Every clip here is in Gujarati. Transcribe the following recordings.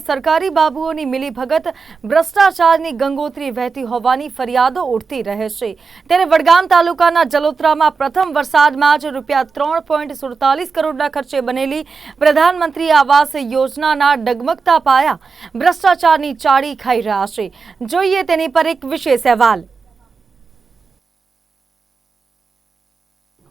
સરકારી બાબુઓની મિલીભગત ભ્રષ્ટાચારની ગંગોત્રી વહેતી હોવાની ફરિયાદો ઉઠતી રહે છે. ત્યારે વડગામ તાલુકાના જલોત્રામાં પ્રથમ વરસાદમાં જ રૂપિયા ત્રણ પોઈન્ટ સુડતાલીસ કરોડના ખર્ચે બનેલી પ્રધાનમંત્રી આવાસ યોજનાના ડગમગતા પાયા ભ્રષ્ટાચારની ચાડી ખાઈ રહ્યા છે. જોઈએ તેની પર એક વિશેષ અહેવાલ.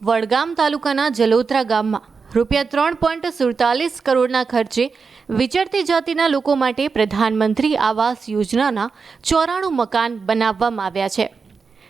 વડગામ તાલુકાના જલોત્રા ગામમાં રૂપિયા ત્રણ પોઈન્ટ સુડતાલીસ કરોડના ખર્ચે વિચરતી જાતિના લોકો માટે પ્રધાનમંત્રી આવાસ યોજનાના ચોરાણું મકાન બનાવવામાં આવ્યા છે,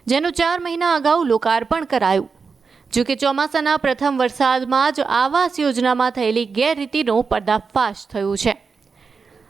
જેનું ચાર મહિના અગાઉ લોકાર્પણ કરાયું. જોકે ચોમાસાના પ્રથમ વરસાદમાં જ આવાસ યોજનામાં થયેલી ગેરરીતિનો પર્દાફાશ થયું છે.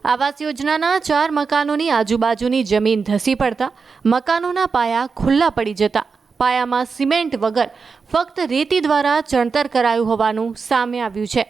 આવાસ યોજનાના ચાર મકાનોની આજુબાજુની જમીન ધસી પડતા મકાનોના પાયા ખુલ્લા પડી જતા પાયામાં સિમેન્ટ વગર ફક્ત રેતી દ્વારા ચણતર કરાયું હોવાનું સામે આવ્યું છે.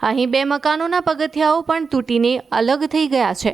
અહીં બે મકાનોના પગથિયાઓ પણ તૂટીને અલગ થઈ ગયા છે.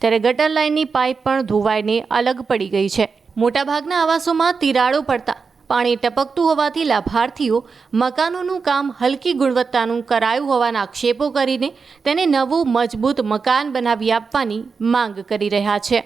ત્યારે ગટર લાઇનની પાઇપ પણ ધોવાઈને અલગ પડી ગઈ છે. મોટાભાગના આવાસોમાં તિરાડો પડતા પાણી ટપકતું હોવાથી લાભાર્થીઓ મકાનોનું કામ હલકી ગુણવત્તાનું કરાયું હોવાના આક્ષેપો કરીને તેને નવું મજબૂત મકાન બનાવી આપવાની માંગ કરી રહ્યા છે.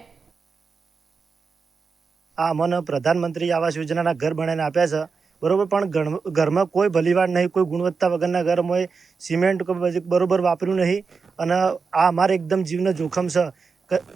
આ અમને પ્રધાનમંત્રી આવાસ યોજનાના ઘર બનાવીને આપ્યા છે. બરોબર, પણ ઘર- ઘરમાં કોઈ ભલીવાર નહીં, કોઈ ગુણવત્તા વગરના ઘર હોય, સિમેન્ટ બરોબર વાપર્યું નહીં અને આ અમારે એકદમ જીવનો જોખમ છે.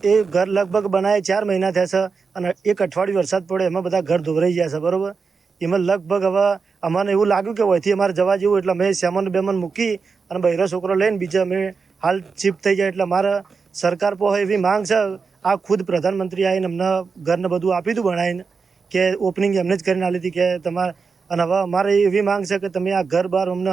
એ ઘર લગભગ બનાવે ચાર મહિના થયા છે અને એક અઠવાડિયું વરસાદ પડે, એમાં બધા ઘર ધોવરાઈ ગયા છે, બરોબર? એમાં લગભગ હવે અમારે એવું લાગ્યું કે હોયથી અમારે જવા જેવું એટલે અમે સેમન બેમન મૂકી અને બહેરો છોકરો લઈને બીજા અમે હાલ શિફ્ટ થઈ જાય એટલે મારે સરકાર પર એવી માંગ છે. આ ખુદ પ્રધાનમંત્રી આવીને અમને ઘરને બધું આપી દીધું બનાવીને કે ઓપનિંગ એમને જ કરીને આપી હતી કે તમારે અને હવે અમારે એવી માંગ છે કે તમે આ ઘર બાર અમને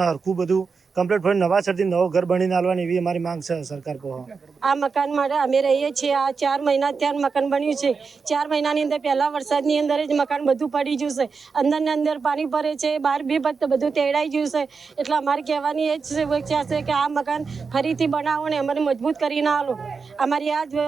હરખું બધું કમ્પ્લીટ ફરી નવા સરથી નવો ઘર બનીને આલવાની એવી અમારી માંગ છે સરકાર પર આ મકાન માટે અમે રહીએ છીએ. આ ચાર મહિના ત્યાં મકાન બન્યું છે. ચાર મહિનાની અંદર પહેલા વરસાદની અંદર જ મકાન બધું પડી ગયું છે. અંદર ને અંદર પાણી ભરે છે. બહાર બી બધું તેડાઈ ગયું છે. એટલે અમારે કહેવાની એ જ ઈચ્છા છે કે આ મકાન ફરીથી બનાવો ને અમારે મજબૂત કરીને આલો. અમારી આ જ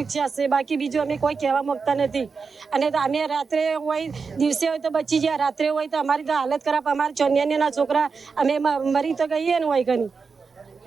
ઈચ્છા છે. બાકી બીજું અમે કોઈ કહેવા માંગતા નથી. અને અમે રાત્રે હોય, દિવસે હોય તો બચી ગયા. રાત્રે હોય તો અમારી તો હાલત ખરાબ. અમારા ચોન્યાના છોકરા, અમે મરી તો ગઈએ ને હોય ઘણી.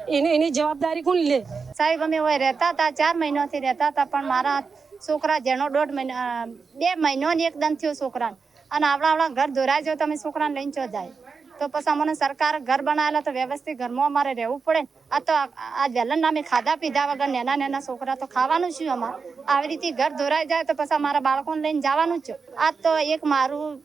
એની એની જવાબદારી કોણ લે? સાહેબ, અમે હોય રહેતા હતા, ચાર મહિનાથી રહેતા હતા, પણ મારા છોકરા જેનો દોઢ મહિના બે મહિનો ને એકદમ થયો છોકરાને. અને આવડા આવડા ઘર ધોરાઈ જાય તમે છોકરાને લઈને ચો જાય. તો પછી અમને સરકાર ઘર બનાવેલા તો વ્યવસ્થિત ઘરમાં અમારે રહેવું પડે. આ તો આ વેલણ નામે ખાધા પીધા વગર નાના નાના છોકરા તો ખાવાનું શું અમારે? આવી રીતે ઘર ધોરાઈ જાય તો પછી અમારા બાળકોને લઈને જવાનું જ આ તો એક મારું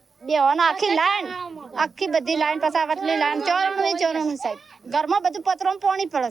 બે આખી લાઈન આખી બધી લાઈન આ લાઈન ચોરણું ચોરણું સાહેબ. ઘરમાં બધું પતરો પાણી પડે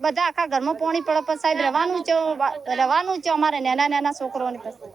બધા આખા ઘરમાં પાણી પડે પણ સાહેબ રહેવાનું છે રહેવાનું છે અમારે નાના નાના છોકરોને પછી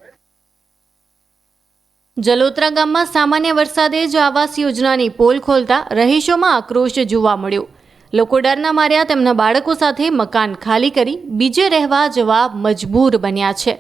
જલોત્રા ગામમાં સામાન્ય વરસાદે જ આવાસ યોજનાની પોલ ખોલતા રહીશોમાં આક્રોશ જોવા મળ્યો. લોકો ડરના માર્યા તેમના બાળકો સાથે મકાન ખાલી કરી બીજે રહેવા જવા મજબૂર બન્યા છે.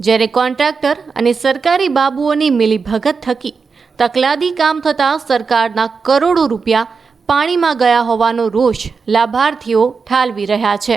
જ્યારે કોન્ટ્રાક્ટર અને સરકારી બાબુઓની મિલીભગત થકી તકલાદી કામ થતાં સરકારના કરોડો રૂપિયા પાણીમાં ગયા હોવાનો રોષ લાભાર્થીઓ ઠાલવી રહ્યા છે.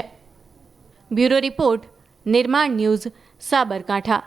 Bureau report, Nirman news, Sabarkantha.